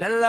ลัลโหล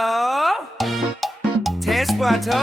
เทสวาโทร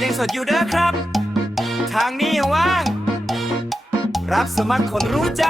ยังสดอยู่เด้อครับ ทางนี้ยังว่าง รับสมัครคนรู้ใจ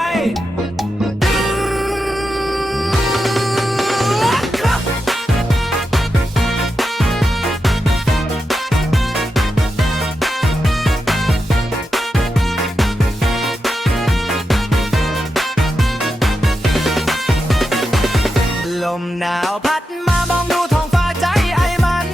ลมหนาวพัดมามองดูท้องฟ้าใจไอ้มัน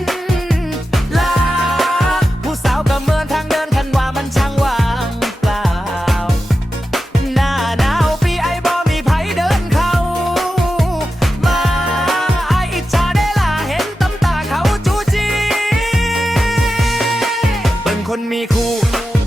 ลา ผู้สาวปรเมินทางเดินคันว่ามันช่างว่างเปล่า หน้าหนาวปีไอ้บ่มีไผเดินเข้า มาไอ้อิจาได้ล่ะเห็นตำตาเขาจูจีเป็นคนมีคู่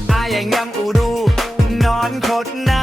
ไอ้ยังยังอูดูนอนขดใน